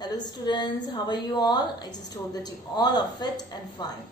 Hello students, how are you all? I just hope that you all are fit and fine.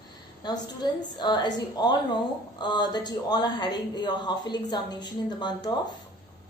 Now students, uh, as you all know uh, that you all are having your half-yearly examination in the month of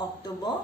October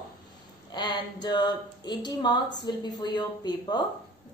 and uh, 80 marks will be for your paper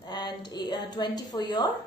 and uh, 20 for your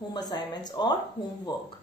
home assignments or homework.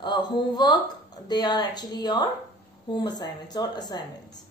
Uh, homework, they are actually your home assignments or assignments.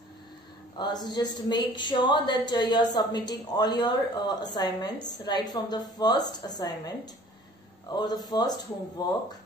Uh, so just make sure that uh, you are submitting all your uh, assignments right from the first assignment or the first homework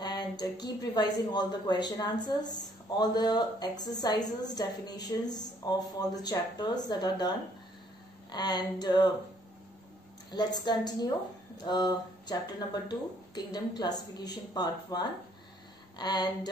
and uh, keep revising all the question answers, all the exercises, definitions of all the chapters that are done and uh, let's continue uh, chapter number 2 kingdom classification part 1 and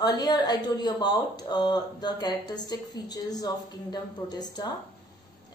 earlier I told you about uh, the characteristic features of kingdom protista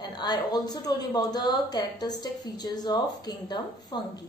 and I also told you about the characteristic features of kingdom fungi.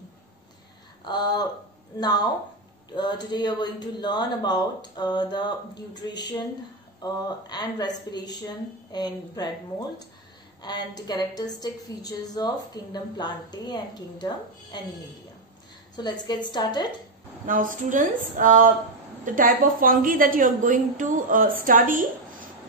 Uh, now uh, today you are going to learn about uh, the nutrition uh, and respiration in bread mold and characteristic features of kingdom plantae and kingdom animalia. So let's get started. Now students, uh, the type of fungi that you are going to uh, study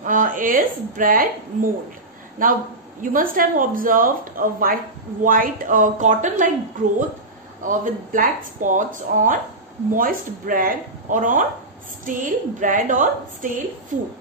uh, is bread mold. Now you must have observed a white, white uh, cotton-like growth uh, with black spots on moist bread or on stale bread or stale food.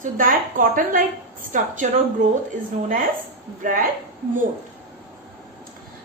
So that cotton-like structure or growth is known as bread mold.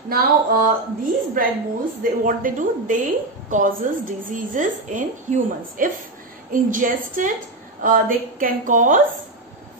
Now uh, these bread molds, they, what they do, they causes diseases in humans. If ingested, uh, they can cause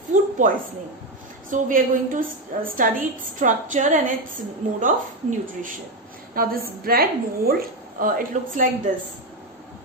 food poisoning. So we are going to uh, study its structure and its mode of nutrition. Now this bread mold, uh, it looks like this.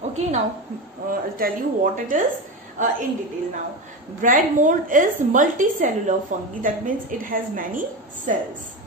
Okay, now uh, I'll tell you what it is uh, in detail now. Bread mold is multicellular fungi. That means it has many cells.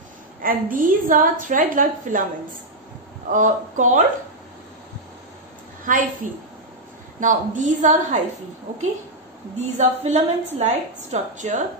And these are thread-like filaments uh, called hyphae. Now these are hyphae, okay? These are filaments like structure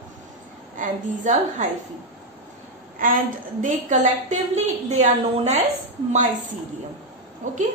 and these are hyphae. And they collectively, they are known as mycelium, okay?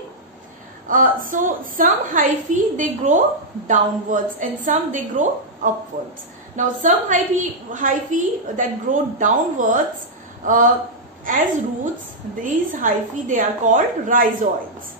Uh, so some hyphae, they grow downwards and some they grow upwards. Now some hyphae, hyphae that grow downwards uh, as roots, these hyphae, they are called rhizoids,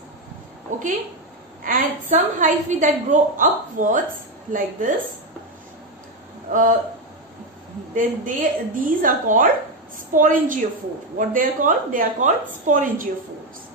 okay? and some hyphae that grow upwards like this uh, then they these are called sporangiophore what they are called? They are called sporangiophores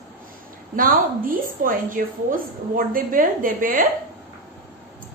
now these sporangiophores what they bear? They bear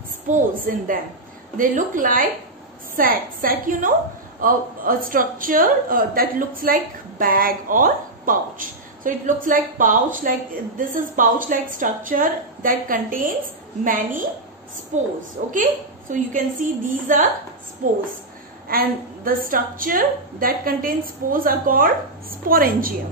spores in them. They look like sac sac you know a, a structure uh, that looks like bag or pouch so it looks like pouch like this is pouch like structure that contains many spores. Okay. So you can see these are spores and the structure that contains spores are called sporangium.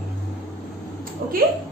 Okay.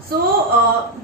So uh,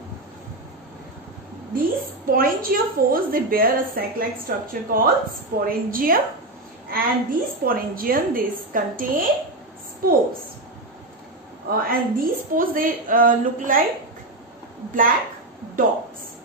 these sporangiophores they bear a sac-like structure called sporangium and these sporangium they contain spores. Uh, and these spores they uh, look like black dots.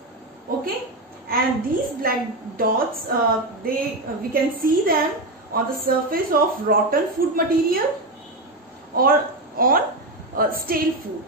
Okay? And these black dots uh, they uh, we can see them on the surface of rotten food material or on uh, stale food.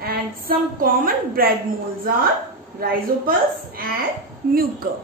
And some common bread molds are rhizopus and mucor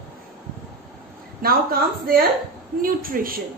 now comes their nutrition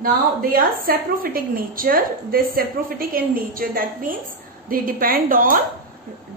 now they are saprophytic nature. They are saprophytic in nature. That means they depend on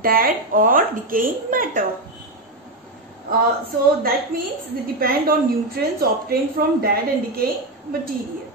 dead or decaying matter. Uh, so that means they depend on nutrients obtained from dead and decaying material.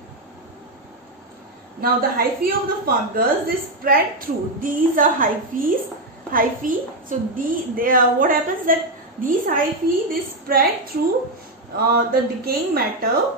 Now the hyphae of the fungus they spread through. These are hyphae. Hyphae. So the they are, what happens that these hyphae they spread through uh, the decaying matter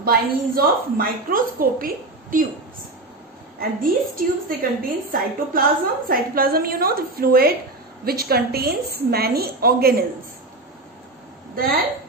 by means of microscopic tubes. And these tubes they contain cytoplasm. Cytoplasm you know the fluid which contains many organelles. Then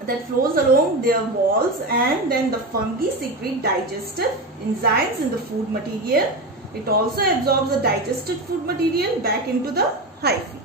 that flows along their walls and then the fungi secrete digestive enzymes in the food material. It also absorbs the digested food material back into the hyphae.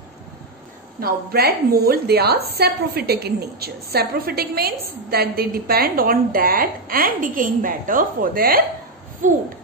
Now bread mold they are saprophytic in nature. Saprophytic means that they depend on dead and decaying matter for their food.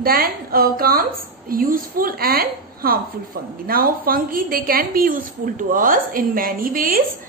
Then uh, comes useful and harmful fungi. Now fungi they can be useful to us in many ways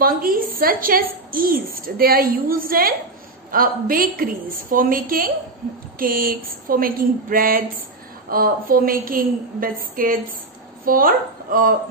fungi such as yeast they are used in uh, bakeries for making cakes for making breads uh, for making biscuits for uh,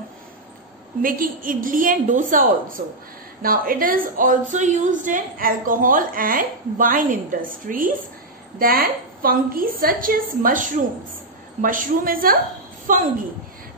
making idli and dosa also. Now it is also used in alcohol and wine industries. Then fungi such as mushrooms. Mushroom is a fungi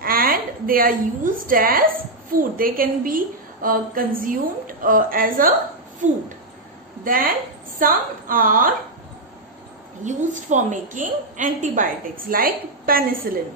and they are used as food. They can be uh, consumed uh, as a food. Then some are used for making antibiotics like penicillin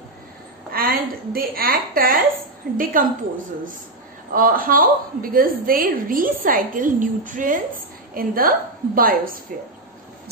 and they act as decomposers. Uh, how? Because they recycle nutrients in the biosphere.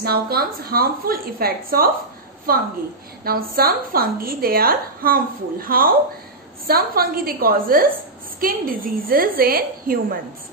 Now comes harmful effects of fungi. Now some fungi they are harmful. How? Some fungi they causes skin diseases in humans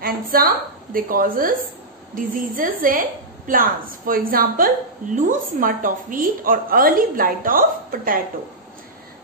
and some they causes diseases in plants. For example, loose smut of wheat or early blight of potato.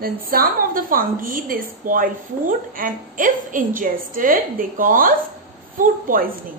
Then some of the fungi they spoil food and if ingested they cause food poisoning.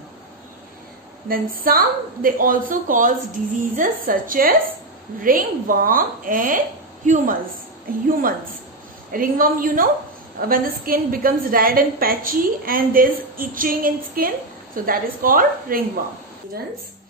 Then some they also cause diseases such as ringworm in humans. humans. Ringworm, you know, when the skin becomes red and patchy and there's itching in skin. So that is called ringworm. Students,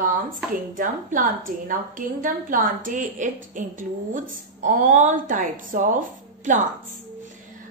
comes kingdom plantae. Now kingdom plantae, it includes all types of plants.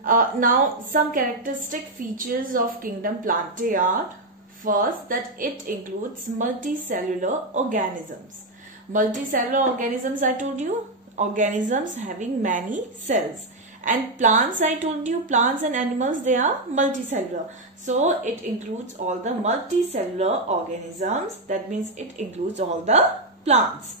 Uh, now some characteristic features of kingdom plantae are first that it includes multicellular organisms. Multicellular organisms I told you organisms having many cells and plants i told you plants and animals they are multicellular. So it includes all the multicellular organisms. That means it includes all the plants.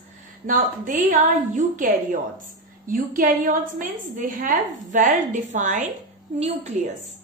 Now they are eukaryotes. Eukaryotes means they have well defined nucleus.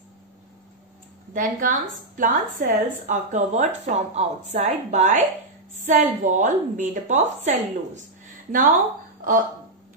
Then comes plant cells are covered from outside by cell wall made up of cellulose. Now uh,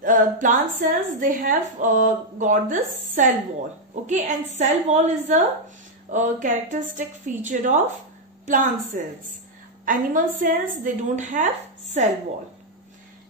uh, plant cells they have uh, got this cell wall okay? And cell wall is a uh, characteristic feature of plant cells. Animal cells they don't have cell wall.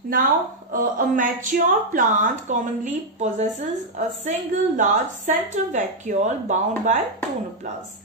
Now uh, a mature plant commonly possesses a single large central vacuole bound by tonoplast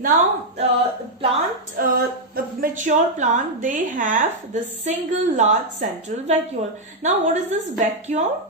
now, uh, plant, uh, the mature plant, they have the single large central vacuole. Now, what is this vacuole?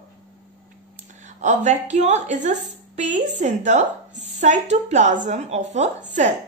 A vacuole is a space in the cytoplasm of a cell.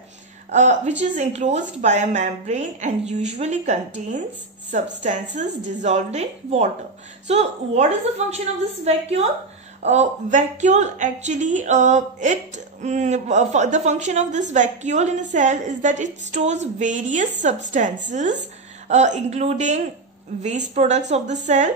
Uh, which is enclosed by a membrane and usually contains substances dissolved in water. So, what is the function of this vacuole? Uh, vacuole actually uh, it um, the function of this vacuole in a cell is that it stores various substances uh, including waste products of the cell.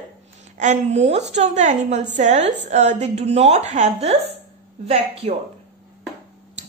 And most of the animal cells uh, they do not have this vacuole.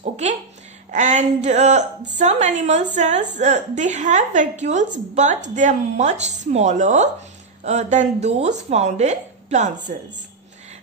Okay? And uh, some animal cells they have vacuoles but they are much smaller than those found in plant cells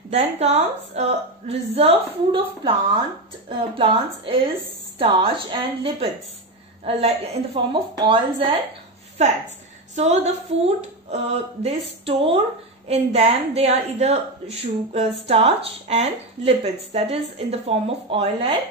then comes uh, reserve food of plant uh, plants is starch and lipids uh, like in the form of oils and fats. So the food uh, they store in them they are either sugar, uh, starch and lipids that is in the form of oil and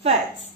fats.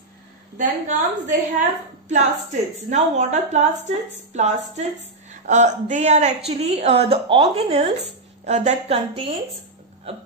Then comes they have plastids. Now what are plastids? Plastids uh, they are actually the organelles that contains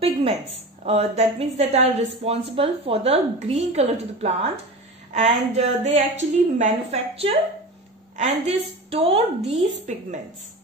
pigments uh, that means that are responsible for the green color to the plant and uh, they actually manufacture and they store these pigments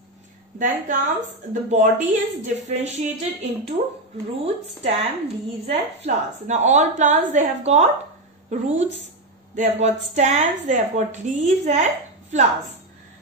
then comes the body is differentiated into roots, stem, leaves and flowers. Now all plants they have got roots, They have got stems, they have got leaves and flowers.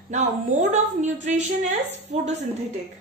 Now mode of nutrition is photosynthetic.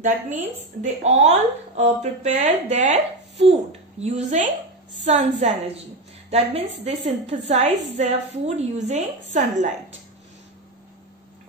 That means they all uh, prepare their food using sun's energy. That means they synthesize their food using sunlight.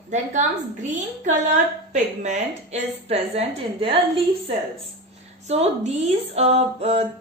Then comes green colored pigment is present in their leaf cells. So these uh, uh,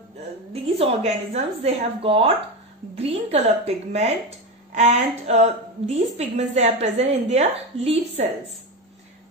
these organisms they have got green color pigment and uh, these pigments they are present in their leaf cells.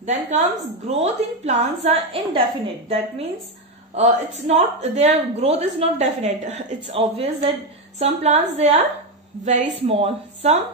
Then comes growth in plants are indefinite. That means uh, it's not their growth is not definite. It's obvious that some plants they are very small. Some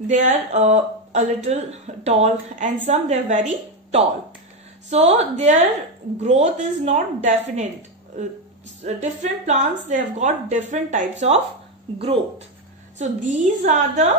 they are uh, a little tall and some they are very tall. So their growth is not definite. Uh, different plants they have got different types of growth. So these are the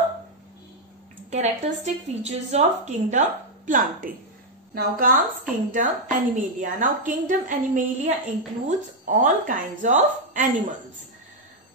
characteristic features of kingdom Plantae. Now comes kingdom Animalia. Now kingdom Animalia includes all kinds of animals.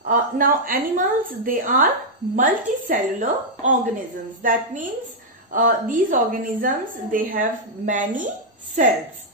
Uh, now animals they are multicellular organisms. That means uh, these organisms they have many cells.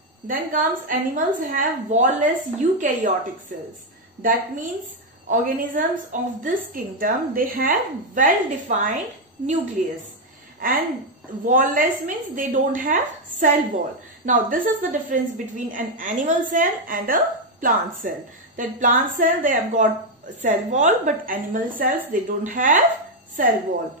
Then comes animals have wall-less eukaryotic cells. That means organisms of this kingdom they have well defined nucleus and wall-less means they don't have cell wall. Now this is the difference between an animal cell and a plant cell. That plant cell they have got cell wall but animal cells they don't have cell wall.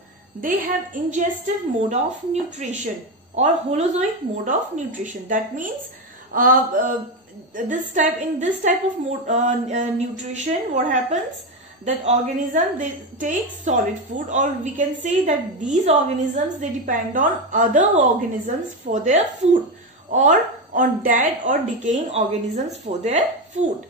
They have ingestive mode of nutrition or holozoic mode of nutrition. That means uh, uh, this type in this type of mode, uh, uh, nutrition what happens that organism they take solid food or we can say that these organisms they depend on other organisms for their food or on dead or decaying organisms for their food.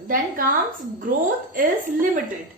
Then comes growth is limited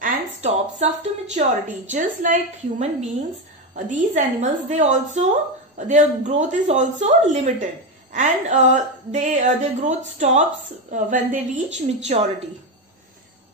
and stops after maturity. Just like human beings uh, these animals they also their growth is also limited. And uh, they uh, their growth stops uh, when they reach maturity.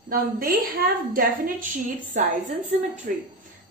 Now they have definite shape, size and symmetry.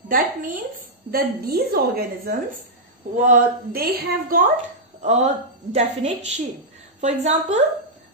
That means that these organisms uh, they have got a definite shape. For example,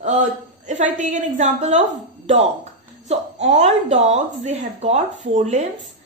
uh, if I take an example of dog. So all dogs they have got four limbs,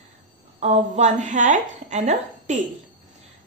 uh, one head and a tail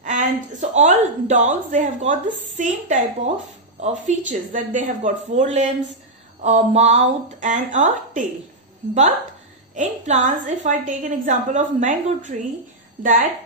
and so all dogs they have got the same type of uh, features that they have got four limbs a mouth and a tail but in plants if i take an example of mango tree that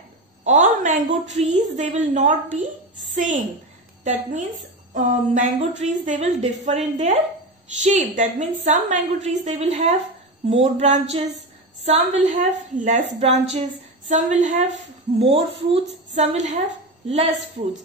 all mango trees they will not be same that means uh, mango trees they will differ in their shape that means some mango trees they will have more branches some will have less branches some will have more fruits, some will have less fruits.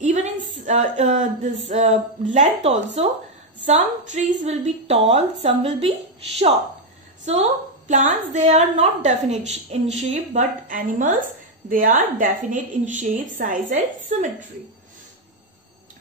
Even in uh, uh, this uh, length also, some trees will be tall, some will be short. So plants they are not definite in shape but animals they are definite in shape, size and symmetry.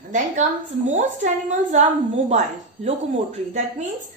Then comes most animals are mobile, locomotory. That means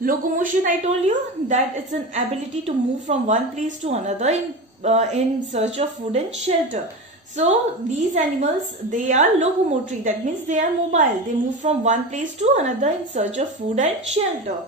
locomotion I told you that it's an ability to move from one place to another in uh, in search of food and shelter. So these animals, they are locomotory. That means they are mobile. They move from one place to another in search of food and shelter.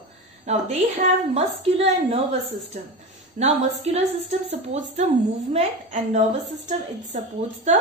Now they have muscular and nervous system. Now muscular system supports the movement and nervous system it supports the,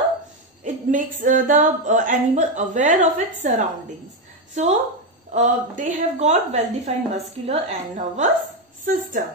it makes uh, the uh, animal aware of its surroundings. So uh, they have got well defined muscular and nervous system.